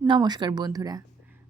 নমস্কার বন্ধুরা,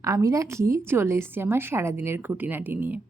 আমি রাখি, চলে এসেছি আমার সারাদিনের খুঁটিনাটি নিয়ে।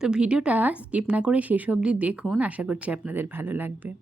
তো ভিডিওটা স্কিপ না করে শেষ অবধি দেখুন, আশা করছি আপনাদের ভালো লাগবে।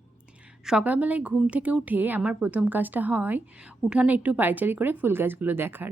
সকালবেলায় ঘুম থেকে উঠে আমার প্রথম কাজটা হয় উঠানে একটু পায়চারি করে ফুল গাছগুলো দেখার।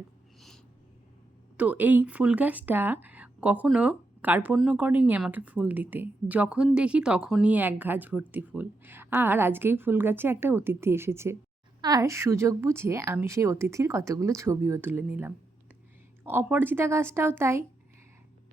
তো এই ফুল গাছটা কখনো কার্পণ্য করেনি আমাকে ফুল দিতে। যখন দেখি তখনই এক গাছ ভর্তি ফুল। আর আজকেই ফুল গাছে একটা অতিথি এসেছে। আর সুযোগ বুঝে আমি সেই অতিথির কতগুলো ছবিও তুলে নিলাম। অপরাজিতা গাছটাও তাই।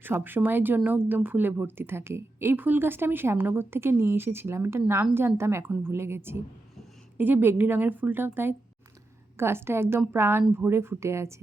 সব সময়ের জন্য একদম ফুলে ভর্তি থাকে। এই ফুল গাছটা আমি শ্যামনগর থেকে নিয়ে এসেছিলাম। এটার নাম জানতাম, এখন ভুলে গেছি। এই যে বেগনি রঙের ফুলটাও তাই। গাছটা একদম প্রাণ ভরে ফুটে আছে।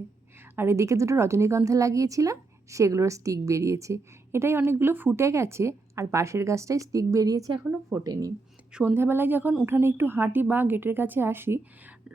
আর এদিকে দুটো রজনীগন্ধা লাগিয়েছিলাম, সেগুলোর স্টিক বেরিয়েছে। এটাই অনেকগুলো ফুটে গেছে আর পাশের গাছটায় স্টিক বেরিয়েছে এখনও ফোটেনি। সন্ধ্যাবেলায় যখন উঠানে একটু হাঁটি বা গেটের কাছে আসি,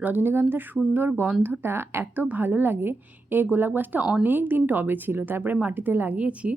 রজনীগন্ধার সুন্দর গন্ধটা এত ভালো লাগে, এই গোলাপ গাছটা অনেক দিন টবে ছিল, তারপরে মাটিতে লাগিয়েছি,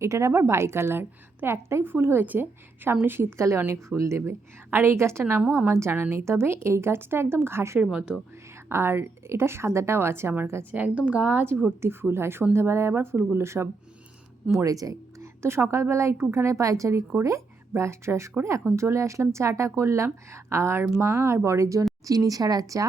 এটার আবার বাই কালার তো একটাই ফুল হয়েছে, সামনে শীতকালে অনেক ফুল দেবে। আর এই গাছটার নামও আমার জানা নেই, তবে এই গাছটা একদম ঘাসের মতো। আর এটা সাদাটাও আছে আমার কাছে, একদম গাছ ভর্তি ফুল হয়, সন্ধ্যাবেলায় আবার ফুলগুলো সব মরে যায়। তো সকালবেলা একটু উঠানে পায়চারি করে ব্রাশ ট্রাশ করে এখন চলে আসলাম, চাটা করলাম। আর মা আর বরের জন্য চিনি ছাড়া চা,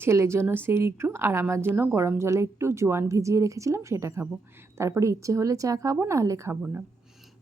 ছেলের জন্য সেই একটু আর আমার জন্য গরম জলে একটু জোয়ান ভিজিয়ে রেখেছিলাম, সেটা খাব। তারপরে ইচ্ছে হলে চা খাব, না হলে খাব না।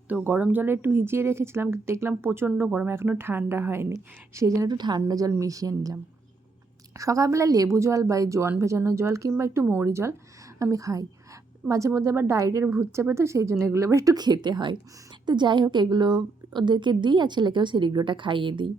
তো গরম জলে একটু ভিজিয়ে রেখেছিলাম দেখলাম প্রচণ্ড গরম এখনও ঠান্ডা হয়নি। সেই জন্য একটু ঠান্ডা জল মিশিয়ে নিলাম। সকালবেলা লেবু জল বা জোয়ান ভেজানো জল কিংবা একটু মৌরি জল আমি খাই। মাঝে মধ্যে আবার ডায়েটের ভূত চাপে তো সেই জন্য এগুলো আবার একটু খেতে হয়। তো যাই হোক এগুলো ওদেরকে দিই আর ছেলেকেও সেরিগুলোটা খাইয়ে দিই।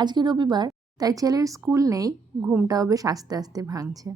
আজকে রবিবার তাই ছেলের স্কুল নেই ঘুমটাও বেশ আস্তে আস্তে ভাঙছে।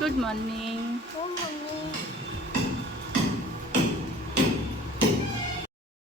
গুড মর্নিং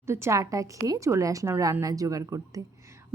তো চাটা খেয়ে চলে আসলাম রান্নার জোগাড় করতে।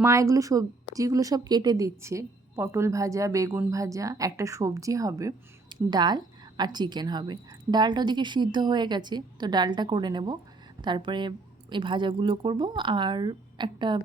মা এগুলো সবজিগুলো সব কেটে দিচ্ছে। পটল ভাজা বেগুন ভাজা একটা সবজি হবে। ডাল আর চিকেন হবে। ডালটা ওদিকে সিদ্ধ হয়ে গেছে, তো ডালটা করে নেব। তারপরে এই ভাজাগুলো করব আর একটা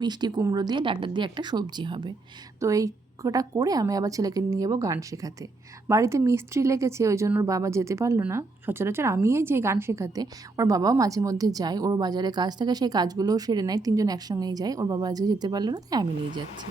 মিষ্টি কুমড়ো দিয়ে, ডাটা দিয়ে একটা সবজি হবে। তো এই কটা করে আমি আবার ছেলেকে নিয়ে যাব গান শেখাতে। বাড়িতে মিস্ত্রি লেগেছে, ওই জন্য ওর বাবা যেতে পারল না। সচরাচর আমিই যে গান শেখাতে। ওর বাবাও মাঝে মধ্যে যায়, ওর বাজারে কাজ থাকে, সেই কাজগুলোও সেরে নেয়, তিনজন একসঙ্গেই যায়। ওর বাবা আজকে যেতে পারল না, তাই আমি নিয়ে যাচ্ছি।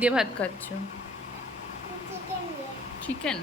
দিয়ে ভাত খাচ্ছ? চিকেন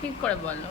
ঠিক করে বলো।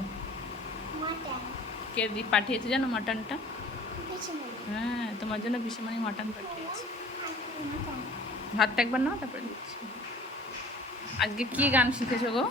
কে দি পাঠিয়েছে জানো মাটনটা হ্যাঁ তোমার জন্য পিসিমানি মাটন পাঠিয়েছে। ভাতটা একবার নাও তারপরে দিচ্ছি। আজকে কি গান শিখেছো গো?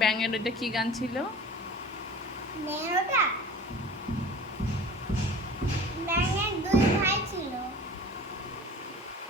ব্যাঙের ওইটা কি গান ছিল?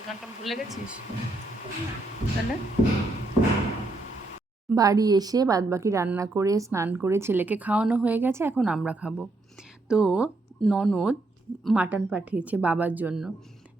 গানটা ভুলে গেছিস? তাহলে? বাড়ি এসে বাদবাকি রান্না করে, স্নান করে ছেলেকে খাওয়ানো হয়ে গেছে, এখন আমরা খাব। তো ননদ মাটন পাঠিয়েছে বাবার জন্য।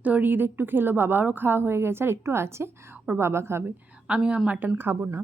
তো রিদ একটু খেলো, বাবারও খাওয়া হয়ে গেছে, আর একটু আছে, ওর বাবা খাবে। আমি আর মাটন খাব না,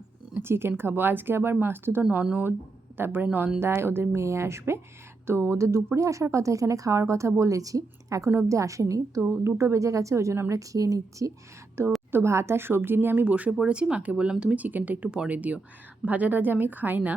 চিকেন খাব। আজকে আবার মাছ তো ননদ, তারপরে নন্দায় ওদের মেয়ে আসবে। তো ওদের দুপুরে আসার কথা, এখানে খাওয়ার কথা বলেছি, এখন অবধি আসেনি। তো দুটো বেজে গেছে, ওই জন্য আমরা খেয়ে নিচ্ছি। তো তো ভাত আর সবজি নিয়ে আমি বসে পড়েছি, মাকে বললাম, তুমি চিকেনটা একটু পরে দিও। ভাজা টাজা আমি খাই না,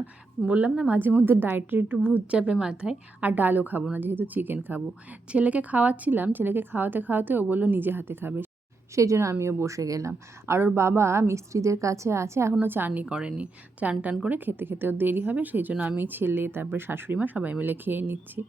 বললাম না মাঝে মধ্যে ডায়েটের একটু ভূত চাপে মাথায়, আর ডালও খাব না, যেহেতু চিকেন খাব। ছেলেকে খাওয়াচ্ছিলাম, ছেলেকে খাওয়াতে খাওয়াতে ও বলল, নিজে হাতে খাবে। সেই জন্য আমিও বসে গেলাম। আর ওর বাবা মিস্ত্রিদের কাছে আছে এখনও চানই করেনি। চান টান করে খেতে খেতে ওর দেরি হবে সেই জন্য আমি ছেলে, তারপরে শাশুড়ি মা সবাই মিলে খেয়ে নিচ্ছি।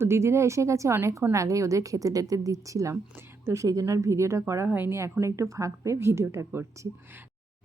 তো দিদিরা এসে গেছে অনেকক্ষণ আগেই, ওদের খেতে টেতে দিচ্ছিলাম। তো সেই জন্য আর ভিডিওটা করা হয়নি, এখন একটু ফাঁক পেয়ে ভিডিওটা করছি।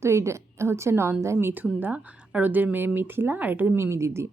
তো এটা হচ্ছে নন্দায় মিথুনদা আর ওদের মেয়ে মিথিলা, আর এটা মিমি দিদি।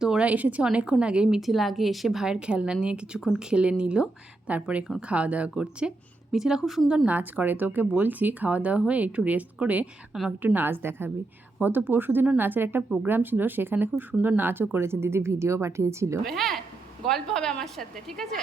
তো ওরা এসেছে অনেকক্ষণ আগে মিথিলা আগে এসে ভাইয়ের খেলনা নিয়ে কিছুক্ষণ খেলে নিল তারপর এখন খাওয়া দাওয়া করছে। মিথিলা খুব সুন্দর নাচ করে তো ওকে বলছি খাওয়া দাওয়া হয়ে একটু রেস্ট করে আমাকে একটু নাচ দেখাবি। গত পরশু দিনও নাচের একটা প্রোগ্রাম ছিল সেখানে খুব সুন্দর নাচও করেছে দিদি ভিডিও পাঠিয়েছিল। হ্যাঁ গল্প হবে আমার সাথে ঠিক আছে?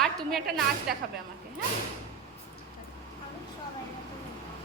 আর তুমি একটা নাচ দেখাবে আমাকে হ্যাঁ?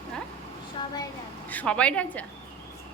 হ্যাঁ? সবাই রাজা?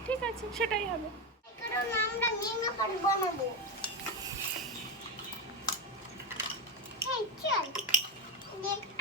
ঠিক আছে সেটাই হবে। আমরা বানাবো।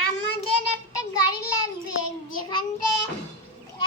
আমাদের একটা গাড়ি লাগবে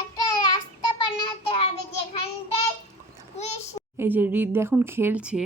একটা রাস্তা বানাতে হবে, যেখানটায় এই যে রিদ এখন খেলছে,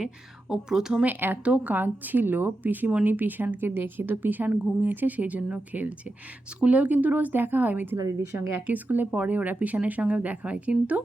ও প্রথমে এত কাঁদছিল, পিসিমণি পিসানকে দেখে, তো পিসান ঘুমিয়েছে, সেই জন্য খেলছে। স্কুলেও কিন্তু রোজ দেখা হয় মিথিলা দিদির সঙ্গে, একই স্কুলে পড়ে ওরা পিসানের সঙ্গেও দেখা হয়। কিন্তু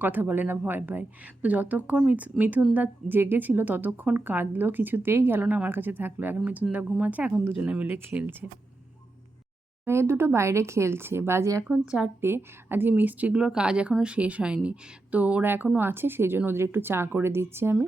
কথা বলে না, ভয় পায়। তো যতক্ষণ মিথ- মিথুনদা জেগেছিল, ততক্ষণ কাঁদলো কিছুতেই গেল না, আমার কাছে থাকল। এখন মিথুনদা ঘুমাচ্ছে, এখন দুজনে মিলে খেলছে। মেয়ে দুটো বাইরে খেলছে। বাজে এখন চারটে, আজকে মিস্ত্রিগুলোর কাজ এখনও শেষ হয়নি। তো ওরা এখনও আছে, সেই জন্য ওদের একটু চা করে দিচ্ছি আমি।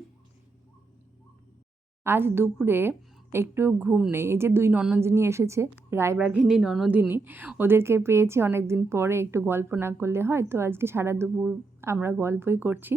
আজ দুপুরে একটু ঘুম নেই। এই যে দুই ননদিনী এসেছে, রায়বাঘিনী, ননদিনী, ওদেরকে পেয়েছি অনেক দিন পরে, একটু গল্প না করলে হয়। তো আজকে সারা দুপুর আমরা গল্পই করছি।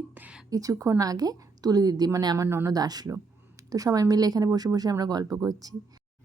কিছুক্ষণ আগে তুলে দিদি মানে আমার ননদ আসলো। তো সবাই মিলে এখানে বসে বসে আমরা গল্প করছি।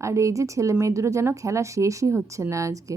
আর এই যে ছেলে মেয়ে দুটো যেন খেলা শেষই হচ্ছে না আজকে।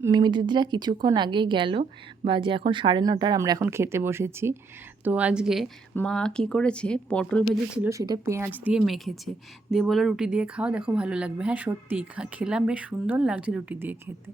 মিমি দিদিরা কিছুক্ষণ আগেই গেল বা যে এখন সাড়ে নটার, আমরা এখন খেতে বসেছি। তো আজকে মা কি করেছে? পটল ভেজেছিল, সেটা পেঁয়াজ দিয়ে মেখেছে। দিয়ে বলো রুটি দিয়ে খাও, দেখো ভালো লাগবে। হ্যাঁ সত্যি খেলাম, বেশ সুন্দর লাগছে রুটি দিয়ে খেতে।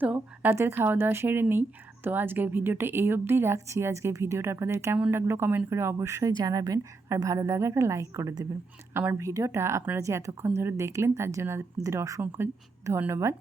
তো রাতের খাওয়া দাওয়া সেরে নিই। তো আজকের ভিডিওটা এই অবধি রাখছি। আজকের ভিডিওটা আপনাদের কেমন লাগল কমেন্ট করে অবশ্যই জানাবেন আর ভালো লাগলে একটা লাইক করে দেবেন। আমার ভিডিওটা আপনারা যে এতক্ষণ ধরে দেখলেন তার জন্য আপনাদের অসংখ্য ধন্যবাদ।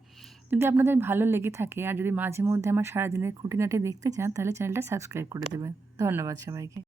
যদি আপনাদের ভালো লেগে থাকে আর যদি মাঝে মধ্যে আমার সারাদিনের খুঁটিনাটি দেখতে চান তাহলে চ্যানেলটা সাবস্ক্রাইব করে দেবেন। ধন্যবাদ সবাইকে।